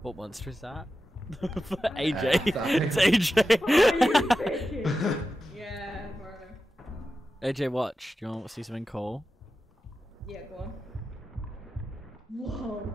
What monster is that? AJ. Uh, it's AJ. bitches. yeah, bro. AJ, watch. Do you want to see something cool? Yeah, go on. Whoa.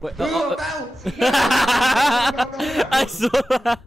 Wait, Ooh, oh, a oh, bounce! I saw that.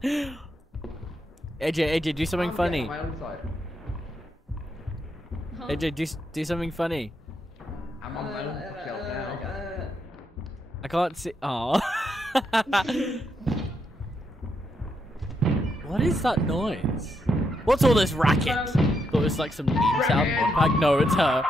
AJ, AJ, do something I'm funny. my own side. Huh? AJ, do do something funny. I'm on my own bookshelf uh, uh, now. Uh, I can't see. Oh. what is that noise? What's all this racket? Um, Thought it was like some meme sound. Like, no, it's her.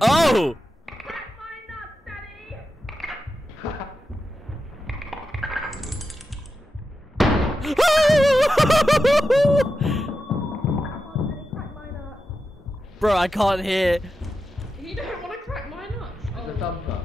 Oh! Crack my nuts, daddy. Crack my nuts. Bro, I can't hear. You don't want to crack my nuts. It's a Oh. thumper.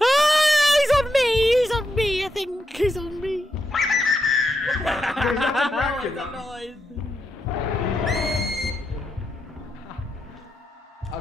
Ah, he's on me. He's on me. I think he's on me. Racket. noise?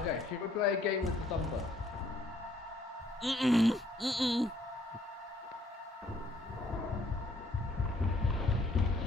Okay, should we play a game with the thumper? Mm-mm. Mm-mm.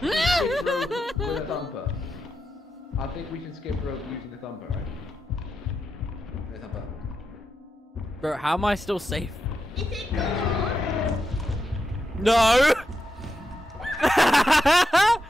With a thumper. I think we should skip rope using the thumper, right? The thumper. Bro, how am I still safe? Is it good? No!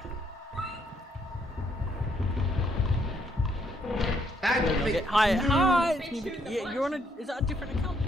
Hi, hi, it's me. Yeah, you're on a. Is that a different account?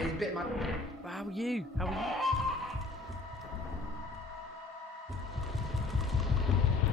he's bit my. How are you? How are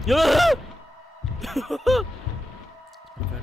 you? Yeah! Phone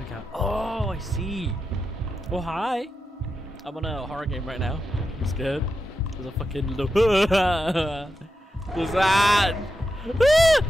account. Oh, I see. Oh, hi. I'm on a horror game right now. I'm scared. There's a fucking. What's that?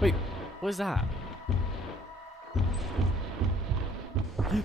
Wait, what is that?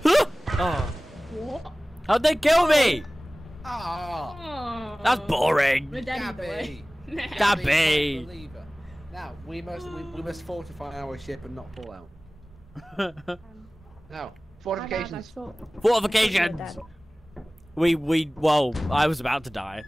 Oh. What? How'd they kill me? Ah, Oh. That's boring. We're dead either way. Gabby. Gabby. Now we must we, we must fortify our ship and not fall out. Now fortifications. Fortifications. We we well, I was about to die.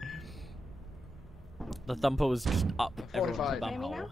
The thumper was just up everyone's Fortified. bumhole.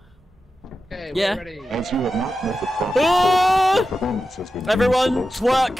Okay, Yeah. we're ready. As you have not met the proper Ah! performance has been deemed Everyone, below twerk.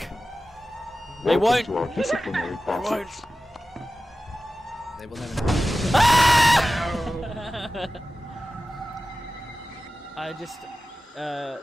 They won't. to our disciplinary process. They will never know. I just uh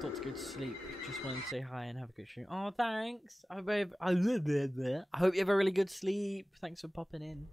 thought to go to sleep. Just wanted to say hi and have a good stream. Oh, thanks. I hope you have, I hope you have a really good sleep. Thanks for popping in,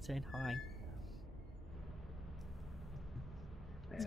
saying hi.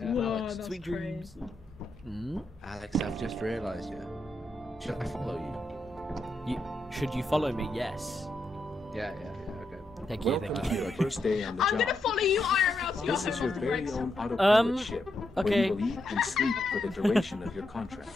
Whoa, that's Sweet crazy. dreams. Mm? Alex, I've just realised, yeah. Should I follow you? You should you follow me? Yes. Yeah, yeah, yeah, okay. Thank you. Welcome Thank to you. your first day on the I'm job. gonna follow you IRL to your This is home your after very own autopilot Um, ship, okay. where you will eat and sleep for the duration of your contract.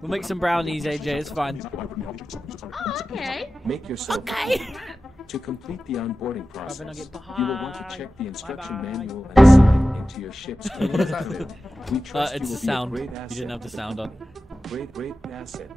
We'll make some brownies, AJ. It's fine. Oh, okay. Make yourself Okay. To complete the onboarding process, you will want to check the instruction Bye-bye. manual and sign into your ship's What does that Uh, it's you the will be sound. a great You didn't have the sound on. Great, great asset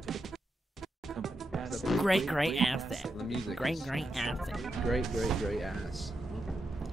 Great, great asset. The music. Great, great asset. Great, great, great ass.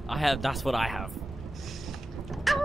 I have. That's what I have.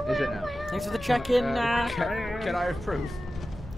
Is it now? Thanks for the check-in. Uh, Uh, can, can I have proof?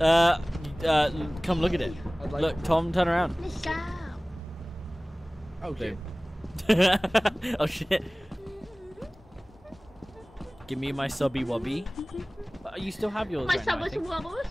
uh, uh, come look at it. Like Look, Tom, turn around. Oh, shit. oh shit. Give me my subby wubby. Uh, You still have yours. My right now, I wobbles.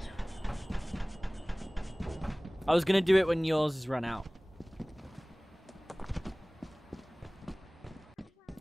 I was gonna do it when yours is run out.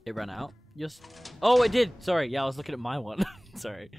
It ran out. Yours. Oh, it did. Sorry. Yeah, I was looking at my one. Sorry.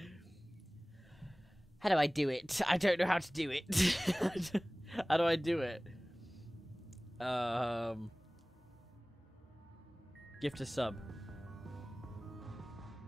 How do I do it? I don't know how to do it. how do I do it? Um. Gift a sub.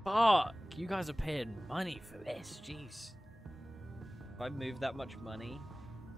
Fuck! You guys are paying money for this. Jeez. If I move that much money,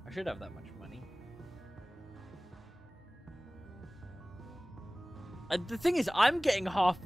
I should have that much Uh, the thing is, I'm getting half.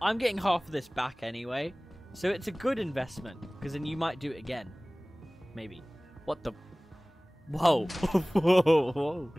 I'm getting half of this back anyway, so it's a good investment because then you might do it again, maybe. What the? Whoa! whoa! Whoa!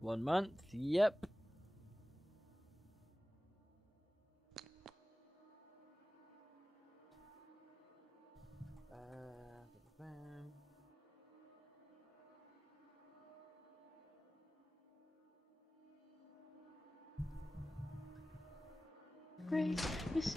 One month. Yep.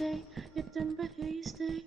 You say it's done, but here you stay.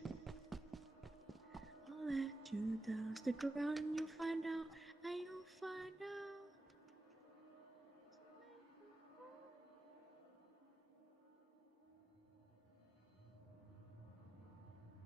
I'll let you down. Stick around and you'll find out. And you'll find out.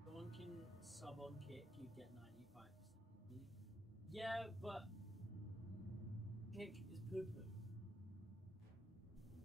Someone can sub on kick, you get 95%. Yeah, but kick is poo poo.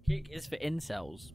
Kick is for incels.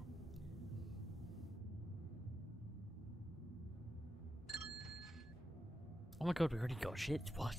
Oh my god, we already got shit. What?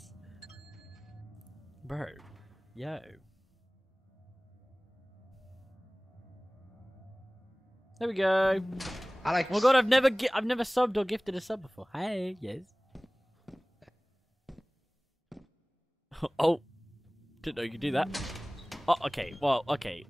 Bro. Yo. There we go. Alex. Oh my god, I've never I've never subbed or gifted a sub before. Hey, yes. oh, didn't know you could do that. Oh, okay. Well, okay.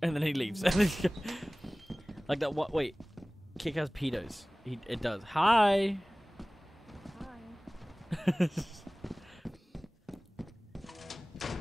And then he leaves. like that. What? Wait. Kick has pedos. He, it does. Hi.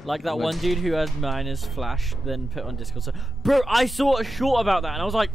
like that one dude who has minus flash, then put on Discord. So, bro, I saw a short about that, and I was like,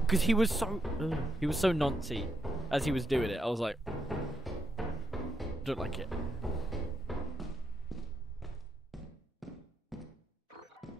because he was so ugh, he was so noncy as he was doing it. I was like, don't like it.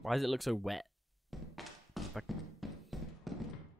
Why does it look so wet?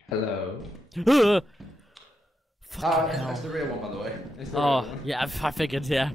Hello. That's the real one, by the way. The Oh yeah, I figured. Yeah,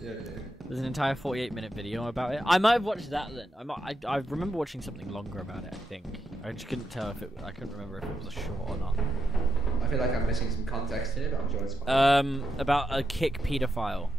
Yeah, yeah. there's an entire 48 minute video about it. I might have watched that then. I might. I, I remember watching something longer about it. I think. I just couldn't tell if it. I couldn't remember if it was a short or not. I feel like I'm missing some context here, but I'm sure it's fine. Um, about a kick pedophile.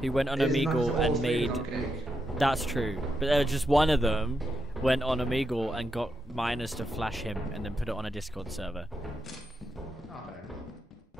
Who went on Omegle and made. That's true, but there was just one of them went on Omegle and got minors to flash him and then put it on a Discord server.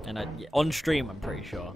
Fair enough. And I, yeah, on stream, I'm pretty sure.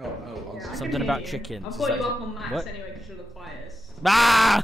Oh, oh, Yeah, Something about you. chickens, I've is got you that- up on max what? anyway because you're the quietest. Ah!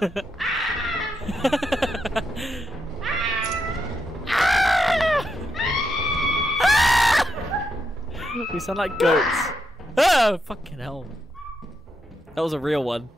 We sound like goats. Oh, fucking hell. That was a real one.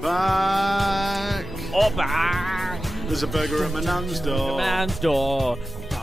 Back! Oh, back! There's a burger at my nan's The door. man's door.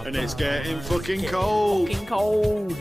And it's getting fucking cold. Fucking cold.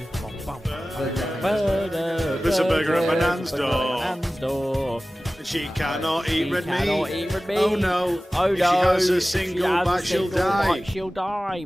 There's a burger at my nan's door. Nan's door. She cannot eat She red cannot meat. eat red meat. Oh no. Oh If no. she has a If single has a bite, she'll die. bite, she'll die.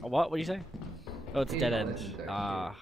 What? What do you say? Oh, it's a dead end. listen to. Ah.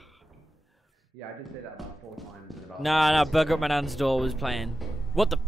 Yeah, I did say that about four times in about. No, no, Burger at my nan's door was playing. What the?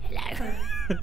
Hello.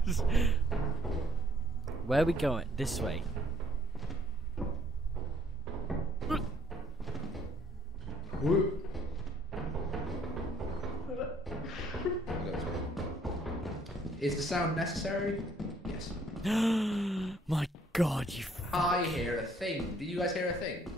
Where are we going? This way. Whoop. Is the sound necessary? Yes. My God, you. I hear a thing. Did you guys hear a thing?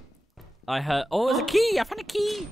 I heard. Oh, there's a key. I found a key.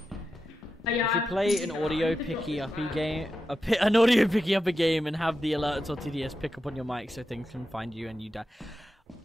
Yeah, If you I- play an audio picky uppy game, a pi- an audio picky uppy game, and have the alerts or TTS pick up on your mic so things can find you and you die.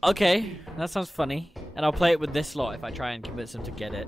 Okay, that sounds funny. And I'll play it with this lot if I try and convince them to get it.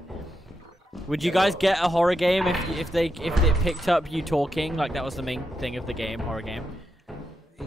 Would you guys get a horror game if if they if it picked up you talking like that was the main thing of the game horror game?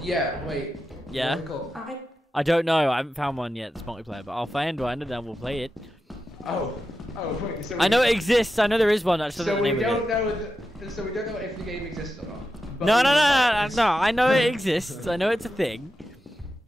Yeah. Wait. Yeah. What's? I don't know. I haven't found one yet. It's multiplayer, but I'll find one and then we'll play it. Oh. Oh. Wait. So I know it exists. I know there is one. I just don't know So the we of don't it. know. th- So we don't know if the game exists or not. No, no, no, no, no. I know it exists. I know it's a thing.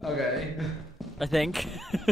Okay. I think.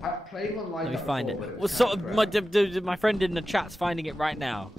I played one like Let me that find before, it. Well, was so, kinda my, d- d- my friend in the chat's finding it right now.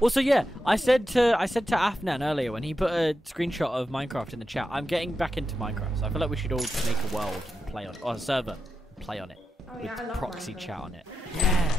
Also, yeah, I said to I said to Afnan earlier when he put a screenshot of Minecraft in the chat. I'm getting back into Minecraft, so I feel like we should all make a world and play on or a server, and play on it Oh, with yeah, I love proxy Minecraft. chat on it. Yeah.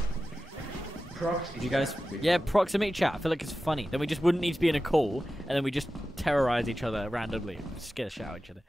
Proxy You guys, chat. yeah, proximity chat. I feel like it's funny. Then we just wouldn't need to be in a call, and then we just terrorize each other randomly, scare the shit out each other.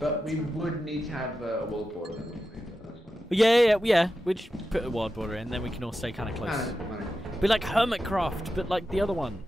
But we would need to have uh, a world border then, wouldn't we? But that's fine. But yeah, yeah, yeah, yeah. We just put a world border in, then we can all stay kind of close. Manage- manage. Be like Hermitcraft, but like the other one.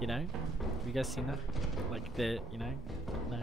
You know? Have you guys seen that? Like the, you know? No.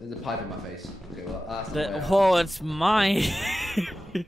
Nah. There's a pipe in my face. Okay, well that's the The, way oh, it's mine.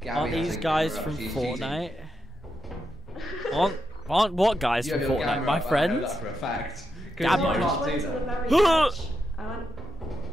Gabby Aren't these guys from. She's. Fortnite? Aren't, aren't what guys You from Fortnite? My up, I know friends? that for a fact. 'Cause Gabby. you I can't just do went to the very edge. I went.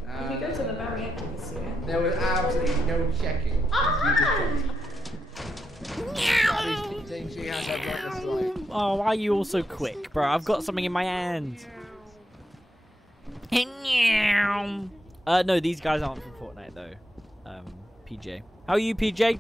Uh, If you go to the very edge, you can see it. There was absolutely no checking. You Oh, why are you all so quick, bro? I've got something in my hand. Uh, no, these guys aren't from Fortnite though. Um, PJ. How are you, PJ?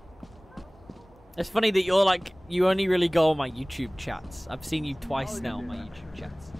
It's funny that you're like you only really go on my YouTube chats. I've seen you twice now on my YouTube chats,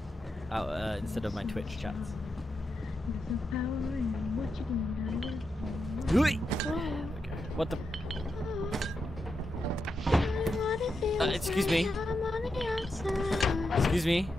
oh, uh, instead of my Twitch chats. What the? Uh, excuse me. Excuse me.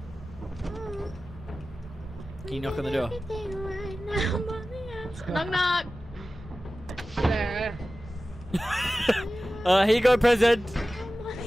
Can you knock on the door? Knock knock. uh, here you go, present.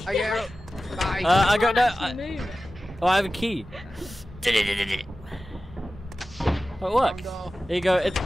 Are you? Bye. Uh, I got no. I, oh, I have a key. Oh, it works. Here you go. It's.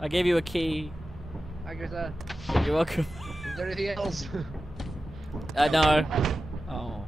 I gave you a key. Thank you, sir. You're welcome. Is there anything else? Uh, no. Oh.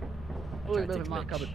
Oh, Trying it's to moving my cupboard.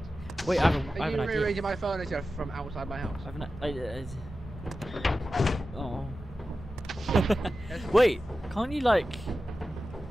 Wait, I have, a, I Are have you an idea. rearranging my furniture from outside my house? I have an. I, uh, oh. Wait, can't you like?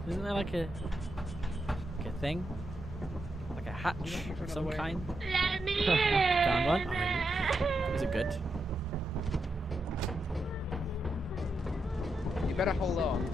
Isn't there like a like a thing? Like a hatch of some way. kind? Let me Found one? in. Is it good? You better hold on.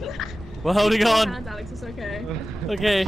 We're holding Your on. hand, Alex, it's okay. Okay.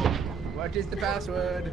What is the password?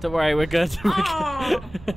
Don't worry, we're good. We're Oh. good.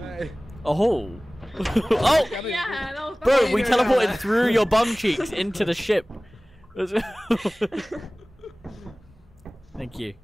Hey. oh. oh, yeah, that was bro, we doing teleported there? through your bum cheeks into the ship. Thank you.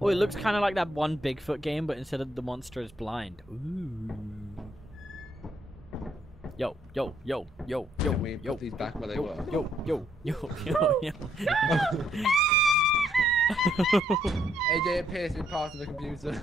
Oh, it looks kind of like that one Bigfoot game, but instead of the monster is blind. Ooh. Yo, yo, yo, yo, yo, Can we yo, put these back where they yo, were? yo, yo, yo, yo, yo. AJ appears to be part of the computer.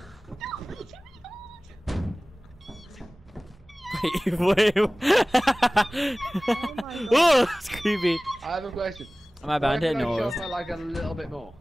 wait, wait. oh, that's creepy. I have a question. Am I bound Why here? can I No. shove her, like a little bit more?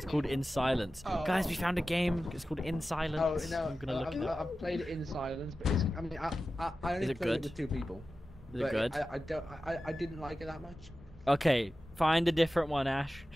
It's called In Silence. Oh. Guys, we found a game. It's called In Oh Silence. no, I'm gonna look I've, it up. I've played it in silence, but it's. I mean, I I, I only Is it played good? it with two people. Is it good? I, I don't. I, I didn't like it that much. Okay, find a different one, Ash.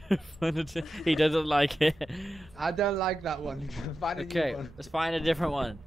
Find a di- he doesn't like it. I don't like that one. Find a Okay, new one. let's find a different one.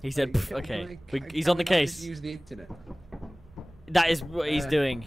He said, okay, we- we, he's on the case. Use the internet. That is what he's Uh, doing.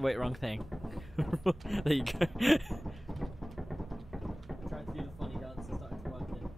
Wait, wrong thing. there you go. Trying to do the funny dance and started working.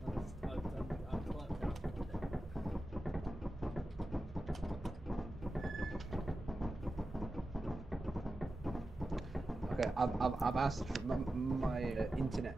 Okay, I've, I've, I've asked for my, my uh, internet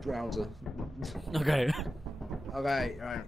browser. Okay. okay, right.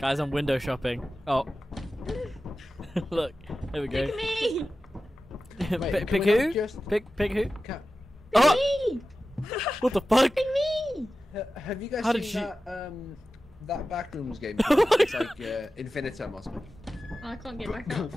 Guys, I'm window shopping. Oh. Look, there we go. Pick me. Wait, Pick, pick who? just- Pick pick who? Ca- Oh! Me. What the fuck? Pick me. ha- have you guys How seen did she- that um that backrooms game? Oh it's like uh, Infinitum or something. I can't get back up.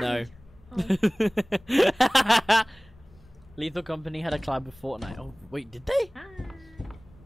no. Lethal Company had a collab with Fortnite. Oh wait, did they?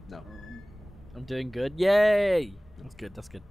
no. I'm doing good. Yay! That's good. That's good.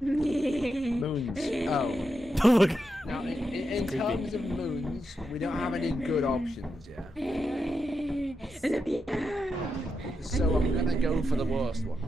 Moons. Oh. My God. Now, in, in, in terms of moons, we don't have any good options yet. So I'm gonna go for the worst one.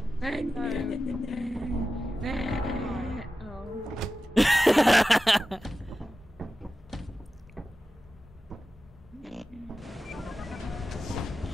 oh.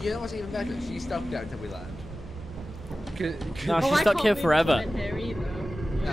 You know what's even better? She's stuck there until we land. C- c- No, she's I stuck here forever. from here no,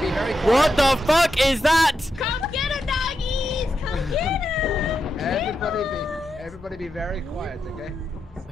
be very. What the fuck is that? Come get him, doggies! Come get him! Everybody be, everybody be very quiet, okay?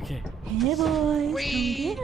Okay. Hey boys, Whee!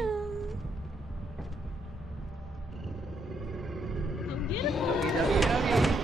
Come get him! Doggy, doggy, doggy.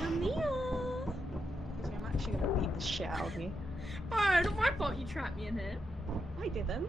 Come here! I'm actually gonna beat the shit out of you. Oh, not my fault you trapped me in here. I didn't.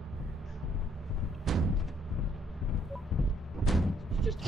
Just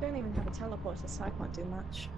Don't even have a teleporter, so I can't do much.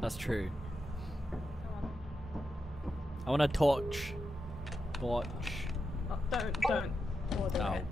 That's true. I want a torch. Torch. Oh, don't, don't order Oh. it.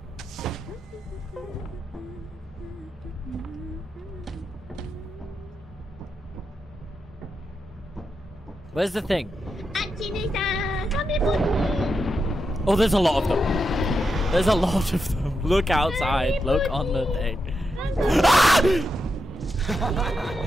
Where's the thing? Auntie-san, come here for me! Oh, there's a lot of them. There's a lot of them. Look outside. Look on the thing. Ah!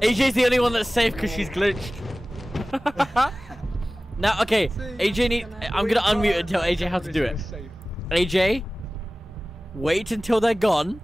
AJ's the only one that's safe because she's glitched. now, okay, AJ need. I'm gonna unmute until AJ how to do it. AJ, wait until they're gone.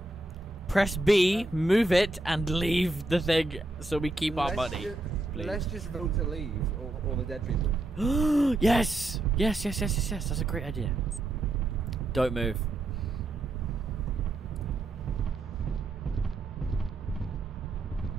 Press B, move it, and leave the thing so we keep our Let's money. ju- please. let's just vote to leave, all, all the dead people. yes! Yes, yes, yes, yes, yes. That's a great idea. Don't move.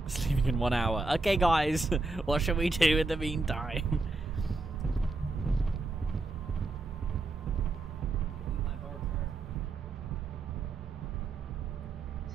It's leaving in one hour. Okay, guys, what should we do in the meantime?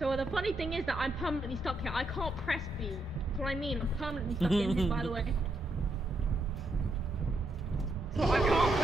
So the funny thing is that I'm permanently stuck here. I can't press B. That's what I mean. I'm permanently stuck in here, by the way. So I can't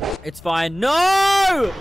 move. It's fine. No!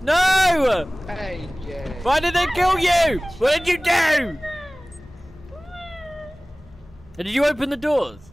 No! Hey, Jay. Why did they kill you? What did you do? Did you open the doors?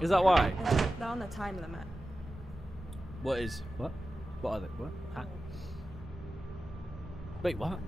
Is that why? They're on a time limit. What is what? What are they? What? Huh? Wait, what?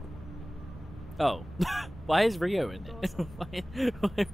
Oh. Why is Rio in it? Why- why-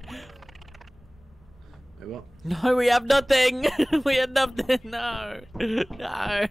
Wait, what? No, we have nothing! we have nothing! No! No!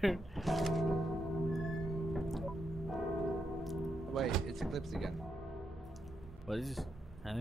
Oh, wait, it's eclipsed again. What is this? Huh?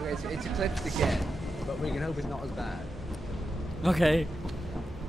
Okay, it's, it's eclipsed again, but we can hope it's not as bad. Okay.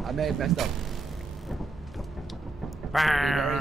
I may have messed up. Be very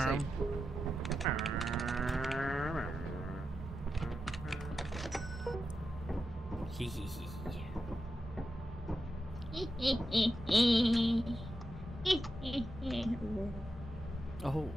oh.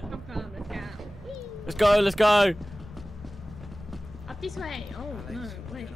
Come on, let's go. let's go, let's go! Up this way. Oh no, wait.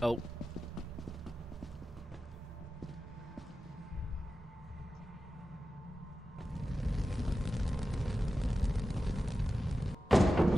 Oh.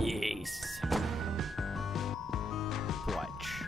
Yes. Watch.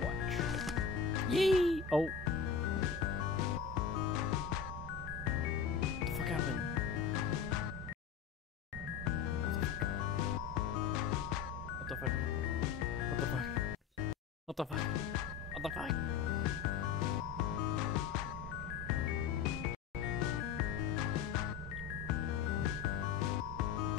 Watch. Yee!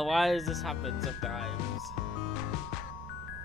Why does this happen sometimes?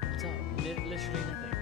What's up? Li- literally nothing.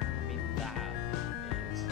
I mean, that is.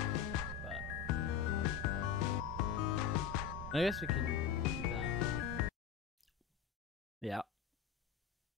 But. I guess we can